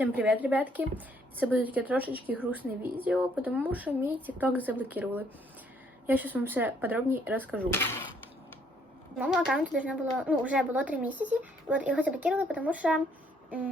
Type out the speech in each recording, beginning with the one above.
Всем привет, ребятки! Це буде таке трошечки грустне відео, тому що мій TikTok заблокировали. Я сейчас вам все подробнее расскажу. Моєму аккаунту должно було, ну, вже було три місяці. От його заблокували, тому що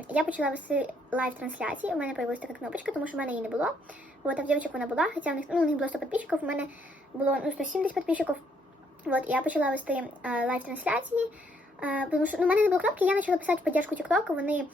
я почала вести лайв трансляції. У мене появилася така кнопочка, тому що в мене її не було. От, а в дівчинок вона була, хоча в них, ну, у них було 100 підписчиків, у мене було ну, 170 підписчиків. От, я почала вести е, лайв трансляції. Е, тому що ну, у мене не було кнопки, я почала писати в поддержку TikTok, вони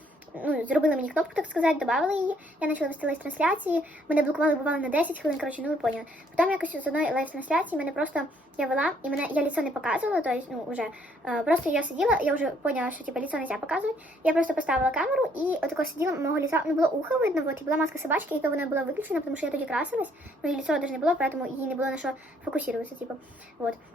ну, зробили мені кнопку, так сказати, додали її. Я почала вести лайв трансляції. Мене блокували бувало на 10 хвилин, коротше, ну ви поняли. Потім якось з одної лайв трансляції мене просто я вела, і мене я лицо не показувала, то есть, ну, вже е, просто я сиділа, я вже поняла, що типа лицо нельзя показувати. Я просто поставила камеру і отако сиділа, мого лица, ну було ухо видно, вот, і була маска собачки, і то вона була виключена, тому що я тоді красилась, ну і лицо даже не було, поэтому їй не було на що фокусуватися, типу. Вот.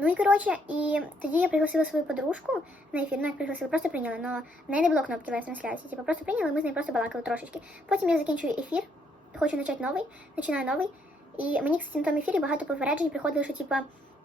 Ну і коротше, і тоді я пригласила свою подружку на ефір, ну як пригласила, просто прийняла, але в неї не було кнопки лайв трансляції, типу просто прийняли, ми з нею просто балакали трошечки. Потім я закінчую ефір, хочу почати новий, починаю новий. І мені, кстати, на тому ефірі багато попереджень приходило, що типа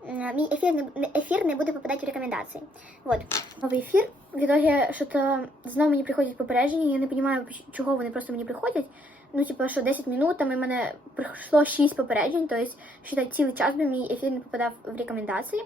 м, мій ефір не ефір не буде попадати в рекомендації. Вот. Новий ефір. В итоге, що-то знову мені приходять попередження, я не розумію, чого вони просто мені приходять. Ну, типу, що 10 минут, там і мене прийшло 6 попереджень, тобто, считай, цілий час би мій ефір не попадав в рекомендації.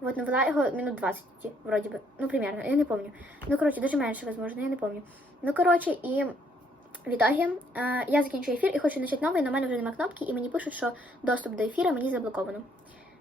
Вот, ну, вела його минут 20, вроде бы. Ну, примерно, я не помню. Ну, короче, даже меньше, возможно, я не помню. Ну, короче, і в итоге е, я закінчую ефір і хочу почати новий, але в мене вже немає кнопки, і мені пишуть, що доступ до ефіру мені заблоковано.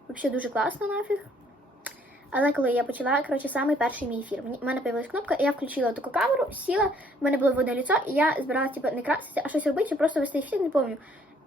Взагалі дуже класно нафіг. Але коли я почала, коротше, самий перший мій ефір, в мене появилась кнопка, і я включила таку камеру, сіла, в мене було видно лицо, і я збиралася типу, не краситися, а щось робити, чи просто вести ефір, не пам'ятаю.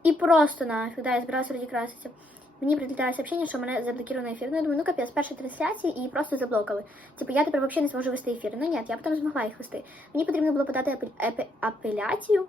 І просто нафіг, да, я збиралася вроді краситися. Мені прилітає сообщення, що мене заблокировано ефір. Ну, я думаю, ну капець, перші трансляції і просто заблокали. Типу, я тепер взагалі не зможу вести ефір. Ну ні, я потім змогла їх вести. Мені потрібно було подати апель- апе- апеляцію.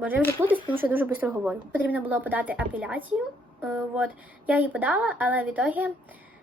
Боже, я вже плутаюсь, тому що я дуже швидко говорю. Потрібно було подати апеляцію. Е, вот. Я її подала, але в ітогі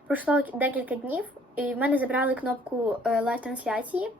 пройшло декілька днів, і в мене забрали кнопку е, лайв-трансляції.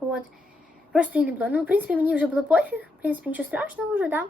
От. Просто її не було. Ну, в принципі, мені вже було пофіг, в принципі, нічого страшного вже, да.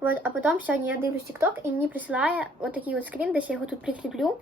Вот, а потім сьогодні я дивлюсь TikTok, і мені присилає от такий от скрін, десь я його тут прикріплю.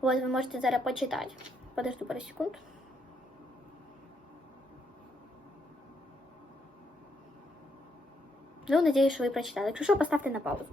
Вот, ви можете зараз почитати. Подожду пару секунд. Ну, надеюсь, що ви прочитали. Якщо що, поставте на паузу.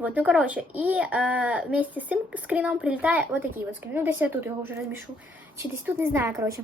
Вот, ну короче, и э, вместе с этим скрином прилітає вот такие вот скрины. Ну, десь я тут його вже розмішу. Чи тут не знаю, короче.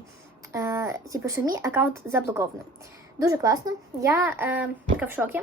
Э, типу, що аккаунт заблокований. Дуже класно. Я э, така в шокі.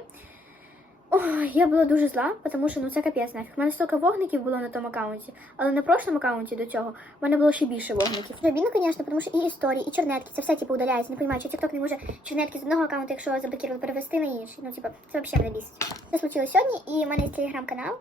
Ой, я була дуже зла, тому що ну це капець нафіг. У мене стільки вогників було на тому аккаунті, але на прошлому аккаунті до цього в мене було ще більше вогників. Обідно, звісно, тому що і історії, і чернетки, це все типу удаляється. Не розумію, чи TikTok не може чернетки з одного аккаунту, якщо заблокували, перевести на інший. Ну, типу, це взагалі мене бісить. Це случилось сьогодні, і в мене є телеграм-канал.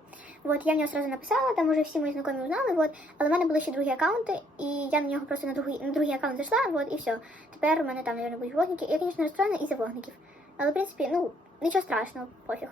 Вот, я в нього сразу написала, там уже всі мої знайомі узнали, вот. але в мене були ще другі аккаунти, і я на нього просто на другий, на другий аккаунт зайшла, вот, і все. Тепер у мене там, мабуть, вогники. Я, звісно, розстроєна із-за вогників. Але, в принципі, ну, нічого страшного, пофіг.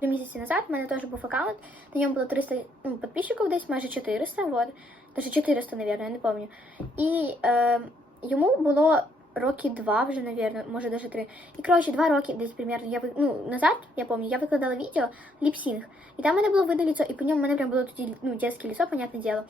Три місяці назад в мене теж був аккаунт, на ньому було 300 ну, підписчиків десь, майже 400, вот. Даже 400, наверное, я не пам'ятаю. І е, йому було роки два вже, наверное, може даже три. І, коротше, два роки десь примерно, я, ну, назад, я пам'ятаю, я викладала відео ліпсінг. І там в мене було видно лицо, і по ньому в мене прям було тоді, ну, дитяче лицо, понятне діло.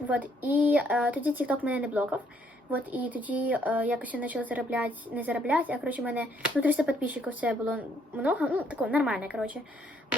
Вот. І е, тоді TikTok мене не блокав. Вот, і тоді е, якось я почала заробляти, не заробляти, а коротше, мене ну, 300 підписчиків це було много, ну тако нормально, коротше.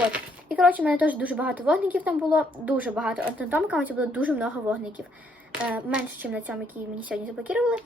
Вот. І коротше, в мене теж дуже багато вогників там було, дуже багато. От на тому аккаунті було дуже много вогників. Е, менше, ніж на цьому, який мені сьогодні заблокували.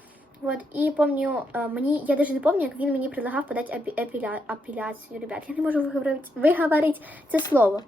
Вот. І помню, е, мені, я навіть не пам'ятаю, як він мені предлагав подати апі- апеля, апеляцію, ребят. Я не можу виговорити, виговорити це слово.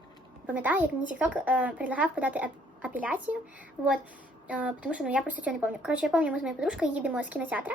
Пам'ятаю, як мені TikTok е, предлагав подати ап- апеляцію. Вот. потому что ну, я просто цього не помню. Короче, я помню, ми з моей подружкой їдемо з кінотеатра,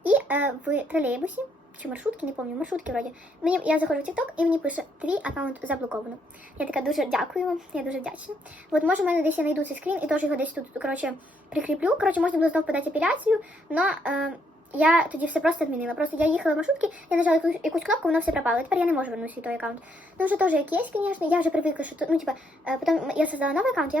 И е, в троллейбусе, чи маршрутки, не помню, маршрутки вроді. Мені, я заходжу в TikTok, і мені пише, твій аккаунт заблоковано. Я така дуже дякую вам, я дуже вдячна. От може в мене десь я знайду цей скрін і теж його десь тут, коротше, прикріплю. Коротше, можна було знову подати апеляцію, але е, я тоді все просто відмінила. Просто я їхала в маршрутки, я нажала якусь, якусь кнопку, воно все пропало. Тепер я не можу вернути той аккаунт. Ну, вже теж як є, звісно, я вже привикла, що то- ну, типа, е, потім я создала новий аккаунт, я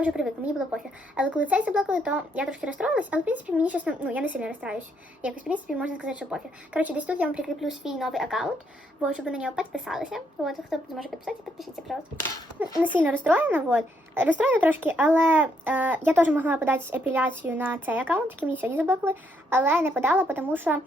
вже привикла, мені було пофіг. Але коли цей заблокали, то я трошки розстроїлась, але в принципі мені чесно, ну я не сильно розстраюсь. Якось в принципі можна сказати, що пофіг. Коротше, десь тут я вам прикріплю свій новий аккаунт, бо щоб ви на нього підписалися. От хто зможе підписатися, підпишіться просто. Ну, Не сильно розстроєна, вот. Розстроєна трошки, але е, я теж могла подати апеляцію на цей аккаунт, який мені сьогодні заблокали, але не подала, тому що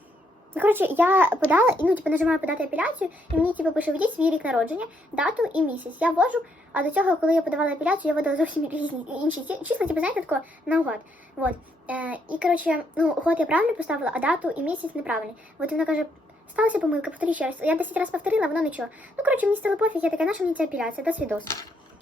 Ну, коротше, я подала, і ну, типу, нажимаю подати апеляцію, і мені типу, пише введіть свій рік народження, дату і місяць. Я ввожу, а до цього, коли я подавала апеляцію, я вводила зовсім різні інші числа, типу, знаєте, тако наугад. Вот. Е, і коротше, ну, год я правильно поставила, а дату і місяць неправильний. От вона каже, сталася помилка, повтори ще раз. Я 10 разів повторила, воно нічого. Ну, коротше, мені стало пофіг, я така, наша мені ця апеляція, до.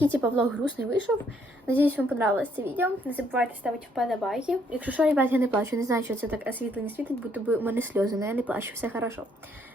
Такий типа влог грустний вийшов. Надіюсь, вам понравилось це відео. Не забувайте ставити вподобайки. Якщо що, ребят, я не плачу. Не знаю, що це так освітлення світить, будто би у мене сльози, але я не плачу, все хорошо.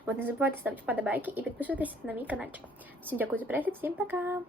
От не забувайте ставити вподобайки і підписуйтесь на мій каналчик. Всім дякую за перегляд, всім пока!